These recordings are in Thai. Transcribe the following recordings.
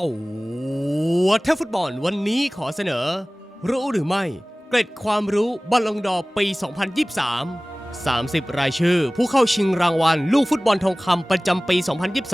ตัวเทพฟุตบอลวันนี้ขอเสนอ รู้หรือไม่ เกร็ดความรู้บอลลงดอร์ปี 2023 30 รายชื่อ ผู้เข้าชิงรางวัล ลูกฟุตบอลทองคำประจำปี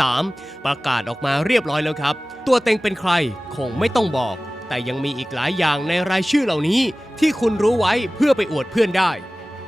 2023 ประกาศออกมาเรียบร้อยแล้วครับ ตัวเต็งเป็นใครคงไม่ต้องบอก แต่ยังมีอีกหลายอย่างในรายชื่อเหล่านี้ ที่คุณรู้ไว้เพื่อไปอวดเพื่อนได้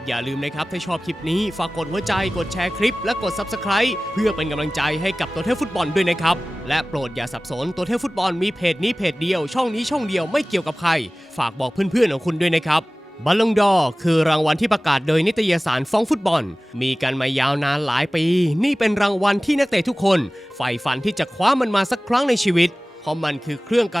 อย่าลืมนะครับ ถ้าชอบคลิปนี้ ฝากกดหัวใจ กดแชร์คลิป และกด Subscribe เพื่อเป็นกำลังใจให้กับตัวเทพฟุตบอลด้วยนะครับ และโปรดอย่าสับสนตัวเทพฟุตบอลมีเพจนี้เพจเดียว ช่องนี้ช่องเดียวไม่เกี่ยวกับใคร ฝากบอกเพื่อนๆของคุณด้วยนะครับบัลลงดอร์คือรางวัลที่ประกาศโดยนิตยสารฟองฟุตบอล มีกันมายาวนานหลายปี นี่เป็นรางวัลที่นักเตะทุกคนใฝ่ฝันที่จะคว้ามันมาสักครั้งในชีวิต เพราะมันคือเครื่องกา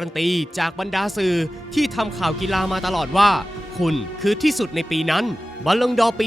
รันตีจากบรรดาสื่อที่ทำข่าวกีฬามาตลอดว่า คุณคือที่สุดในปีนั้นบอลลงดอร์ปี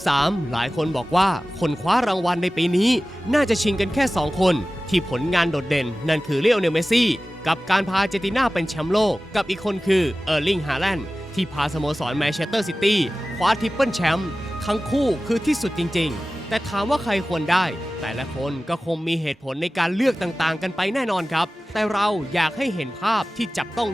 2023 หลายคนบอกว่าคนคว้ารางวัลในปีนี้ น่าจะชิงกันแค่ 2 คน ที่ผลงานโดดเด่น นั่นคือเลโอเนลเมซี่ กับการพาเจตินาเป็นแชมป์โลก กับอีกคนคือเออร์ลิงฮาแลนด์ที่พาสโมสรแมนเชสเตอร์ซิตี้คว้าทริปเปิลแชมป์ทั้งคู่คือที่สุดจริง ๆ แต่ถามว่าใครควรได้ แต่ละคนก็คงมีเหตุผลในการเลือกต่างๆ กันไปแน่นอนครับ แต่เราอยากให้เห็นภาพที่จับต้อง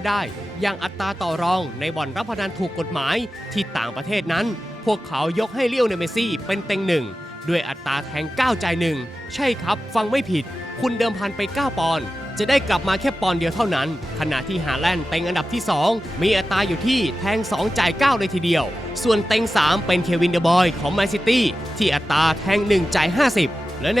ได้ อย่างอัตราต่อรองในบ่อนรับพนันถูกกฎหมายที่ต่างประเทศนั้น พวกเขายกให้เลี้ยวเนลเมซี่เป็นเต็งหนึ่ง ด้วยอัตราแทง9จ่ายหนึ่งใช่ครับ ฟังไม่ผิด คุณเดิมพันไป 9 ปอนด์จะได้กลับมาแค่ปอนด์เดียวเท่านั้น ขณะที่ฮาแลนด์เต็งอันดับที่ 2 มีอัตราอยู่ที่แทง 2 จ่าย 9 เลยทีเดียว ส่วนเต็ง 3 เป็นเควินเดอะบอยของแมนซิตี้ที่อัตราแทง 1 จ่าย 50และใน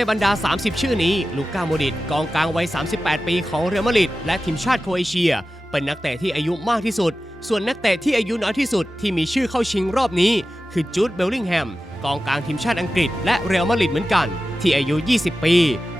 บรรดา 30 ชื่อนี้ ลูก้าโมดิต กองกลางวัย 38 ปีของเรอัลมาดริดและทีมชาติโครเอเชีย เป็นนักเตะที่อายุมากที่สุด ส่วนนักเตะที่อายุน้อยที่สุดที่มีชื่อเข้าชิงรอบนี้ คือจูดเบลลิงแฮม กองกลางทีมชาติอังกฤษและเรอัลมาดริดเหมือนกัน ที่อายุ 20 ปี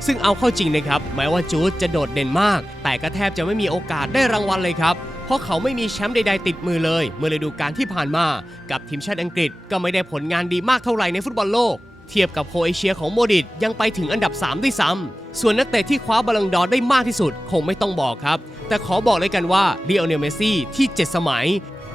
ซึ่งเอาเข้าจริงนะครับ แม้ว่าจูดจะโดดเด่นมาก แต่ก็แทบจะไม่มีโอกาสได้รางวัลเลยครับ เพราะเขาไม่มีแชมป์ใดๆติดมือเลย เมื่อฤดูกาลที่ผ่านมา กับทีมชาติอังกฤษก็ไม่ได้ผลงานดีมากเท่าไหร่ในฟุตบอลโลกเทียบกับโคเอเชียของโมดิตยังไปถึงอันดับ 3 ด้วยซ้ำ ส่วนนักเตะที่คว้าบอลลังดอร์ได้มากที่สุด คงไม่ต้องบอกครับ แต่ขอบอกเลยกันว่าเรียลเนลเมซี่ที่ 7 สมัย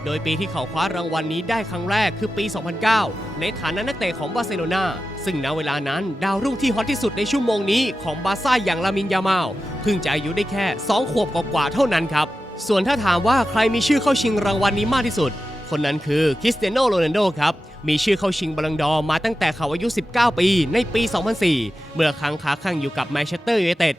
โดยปีที่เขาคว้ารางวัลนี้ได้ครั้งแรกคือปี 2009 ในฐานะนักเตะของบาร์เซโลนาซึ่งณเวลานั้นดาวรุ่งที่ฮอตที่สุดในชั่วโมงนี้ของบาร์ซ่าอย่างลามินยามาลเพิ่งจะอายุได้แค่ 2 ขวบกว่าๆเท่านั้นครับ ส่วนถ้าถามว่าใครมีชื่อเข้าชิงรางวัลนี้มากที่สุด คนนั้นคือคริสเตียโนโรนัลโดครับมีชื่อเข้าชิงบอลลังดอมาตั้งแต่เขาอายุ 19 ปี ในปี 2004 เมื่อครั้งค้าข้างอยู่กับแมนเชสเตอร์ยูไนเต็ด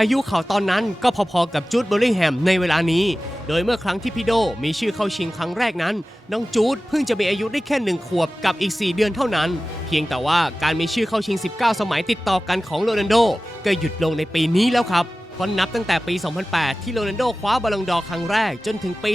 อายุเขาตอนนั้นก็พอๆกับจูดเบลลิงแฮมในเวลานี้ โดยเมื่อครั้งที่พี่โดมีชื่อเข้าชิงครั้งแรกนั้น น้องจูดเพิ่งจะมีอายุได้แค่หนึ่งขวบกับอีก 4 เดือนเท่านั้น เพียงแต่ว่าการมีชื่อเข้าชิง 19 สมัยติดต่อกันของโรนัลโด ก็หยุดลงในปีนี้แล้วครับเพราะนับตั้งแต่ปี 2008 ที่โรนัลโดคว้าบอลลงดอครั้งแรกจนถึงปี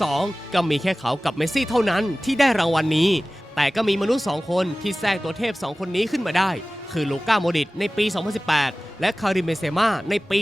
2022 ก็มีแค่เขากับเมสซี่เท่านั้นที่ได้รางวัลนนี้ แต่ก็มีมนุษย์ 2 คนที่แทรกตัวเทพ 2 คนนี้ขึ้นมาได้ คือลูก้าโมดิตในปี 2018 และคาริมเบเซม่าในปี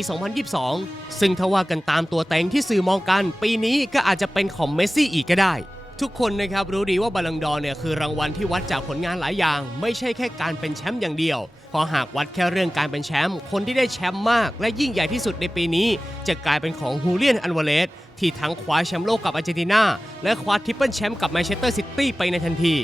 2022 ซึ่งถ้าว่ากันตามตัวเต็งที่สื่อมองกัน ปีนี้ก็อาจจะเป็นของเมสซี่อีกก็ได้ ทุกคนนะครับรู้ดีว่าบอลลังดอร์เนี่ยคือรางวัลที่วัดจากผลงานหลายอย่าง ไม่ใช่แค่การเป็นแชมป์อย่างเดียวพราะหากวัดแค่เรื่องการเป็นแชมป์คนที่ได้แชมป์มาก และยิ่งใหญ่ที่สุดในปีนี้ จะกลายเป็นของฮูเลียนอันวาเลสที่ทั้งคว้าแชมป์โลกกับอาร์เจนตินาและคว้าทริปเปิลแชมป์กับแมนเชสเตอร์ซิตี้ไปในทันที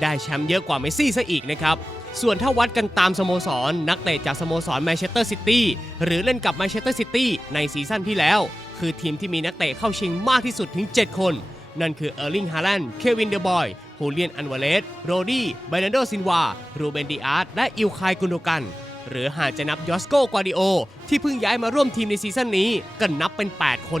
ได้แชมป์เยอะกว่าเมสซี่ซะอีกนะครับ ส่วนถ้าวัดกันตามสโมสร นักเตะจากสโมสรแมนเชสเตอร์ซิตี้หรือเล่นกับแมนเชสเตอร์ซิตี้ในซีซั่นที่แล้ว คือทีมที่มีนักเตะเข้าชิงมากที่สุดถึง 7 คน นั่นคือเออร์ลิง ฮาแลนด์ เควิน เดอบอยฮูเลียน อันวาเลส โรดี้ไบรนโด ซินวา รูเบนดิอาร์ต และอิลคายกุนโดกัน หรือหากจะนับยอสโกกวาดิโอ ที่เพิ่งย้ายมาร่วมทีมในซีซั่นนี้ก็นับเป็น 8 คน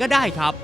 ก็ได้ครับ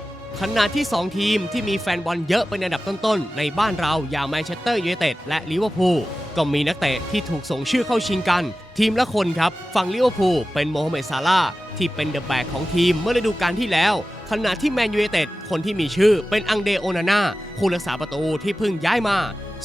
ขณะที่ 2 ทีมที่มีแฟนบอลเยอะเป็นอันดับต้นๆ ในบ้านเราอย่างแมนเชสเตอร์ยูไนเต็ดและลิเวอร์พูลก็มีนักเตะที่ถูกส่งชื่อเข้าชิงกัน ทีมละคนครับ ฝั่งลิเวอร์พูลเป็นโมฮัมเหม็ดซาลาที่เป็นเดอะแบกของทีมเมื่อฤดูกาลที่แล้ว ขณะที่แมนยูไนเต็ดคนที่มีชื่อเป็นอังเดโอนาน่าผู้รักษาประตูที่เพิ่งย้ายมา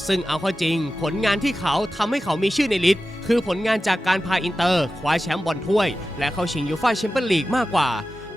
ซึ่งเอาเข้าจริง ผลงานที่เขาทำให้เขามีชื่อในลิสต์คือผลงานจากการพาอินเตอร์คว้าแชมป์บอลถ้วย และเข้าชิงยูฟ่าแชมเปี้ยนลีกมากกว่า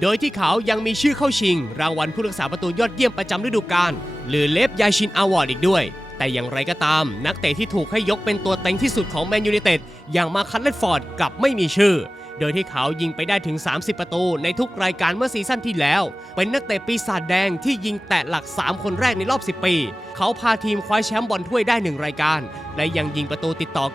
โดยที่เขายังมีชื่อเข้าชิง รางวัลผู้รักษาประตูยอดเยี่ยมประจำฤดูกาลหรือเลฟยาชินอวอร์ดอีกด้วย แต่อย่างไรก็ตาม นักเตะที่ถูกให้ยกเป็นตัวเต็งที่สุดของแมนยูไนเต็ดอย่างมาคัตเลตฟอร์ดกลับไม่มีชื่อ โดยที่เขายิงไปได้ถึง 30 ประตูในทุกรายการเมื่อซีซั่นที่แล้ว เป็นนักเตะปีศาจแดงที่ยิงแตะหลัก 3 คนแรกในรอบ 10 ปี เขาพาทีมคว้าแชมป์บอลถ้วยได้ 1 รายการ และยังยิงประตูติดต่อ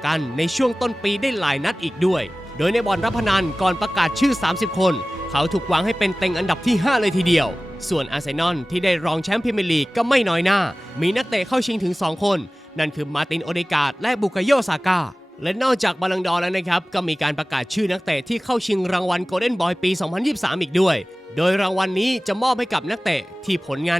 กันในช่วงต้นปีได้หลายนัดอีกด้วย โดยในบอลรับพนันก่อนประกาศชื่อ 30 คน เขาถูกวางให้เป็นเต็งอันดับที่ 5 เลยทีเดียว ส่วนอาร์เซนอลที่ได้รองแชมป์พรีเมียร์ลีกก็ไม่น้อยหน้า มีนักเตะเข้าชิงถึง 2 คน นั่นคือมาตินโอเดกาดและบุกาโยซาก้าและนอกจากบอลลังดอร์แล้วนะครับ ก็มีการประกาศชื่อนักเตะที่เข้าชิงรางวัลโกลเด้นบอยปี 2023 อีกด้วย โดยรางวัลนี้จะมอบให้กับนักเตะที่ผลงาน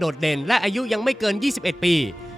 โดดเด่น และอายุยังไม่เกิน 21 ปี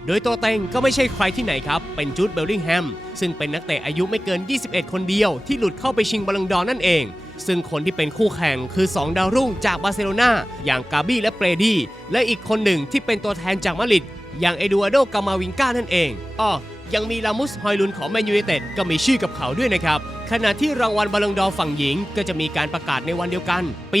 โดยตัวเต็งก็ไม่ใช่ใครที่ไหนครับ เป็นจูดเบลลิงแฮม ซึ่งเป็นนักเตะอายุไม่เกิน 21 คนเดียว ที่หลุดเข้าไปชิงบอลลังดอร์นั่นเอง ซึ่งคนที่เป็นคู่แข่งคือ 2 ดาวรุ่งจากบาร์เซโลนาอย่างกาบี้และเปรดี้และอีกคนหนึ่งที่เป็นตัวแทนจากมาดริดอย่างเอดูอาโดกามาวิงกานั่นเองอ้อยังมีลามุสฮอยลุนของแมนยูไนเต็ดก็มีชื่อกับเขาด้วยนะครับ ขณะที่รางวัลบอลลงดอฝั่งหญิง ก็จะมีการประกาศในวันเดียวกัน ปี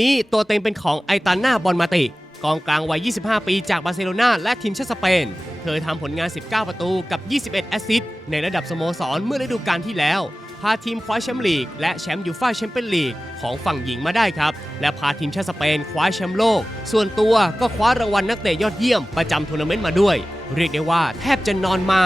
นี้ตัวเต็งเป็นของไอตาน่าบอลมาติ กองกลางวัย 25 ปีจากบาร์เซโลนาและทีมชาติสเปน เธอทำผลงาน 19 ประตูกับ 21 แอสซิสต์ในระดับสโมสรเมื่อฤดูกาลที่แล้ว พาทีมคว้าแชมป์ลีก และแชมป์ยูฟ่าแชมเปี้ยนลีกของฝั่งหญิงมาได้ครับ และพาทีมชาติสเปนคว้าแชมป์โลก ส่วนตัวก็คว้ารางวัลนักเตะยอดเยี่ยมประจำทัวร์นาเมนต์มาด้วย เรียกได้ว่าแทบจะนอนมา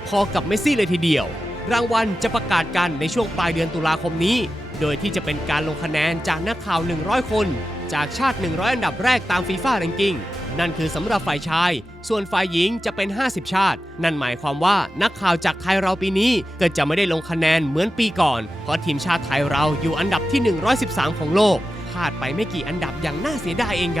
พอๆกับเมสซี่เลยทีเดียว รางวัลจะประกาศกันในช่วงปลายเดือนตุลาคมนี้ โดยที่จะเป็นการลงคะแนนจากนักข่าว 100 คน จากชาติ 100 อันดับแรกตามฟีฟ่าแรงกิ้ง นั่นคือสำหรับฝ่ายชาย ส่วนฝ่ายหญิงจะเป็น 50 ชาติ นั่นหมายความว่านักข่าวจากไทยเราปีนี้ก็จะไม่ได้ลงคะแนนเหมือนปีก่อน เพราะทีมชาติไทยเราอยู่อันดับที่ 113 ของโลกพลาดไปไม่กี่อันดับอย่างน่าเสียดายเองค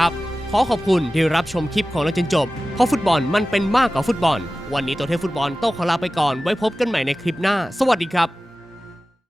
รับ ขอขอบคุณที่รับชมคลิปของเราจนจบ เพราะฟุตบอลมันเป็นมากกว่าฟุตบอล วันนี้ตัวเทพฟุตบอลต้องขอลาไปก่อน ไว้พบกันใหม่ในคลิปหน้า สวัสดีครับ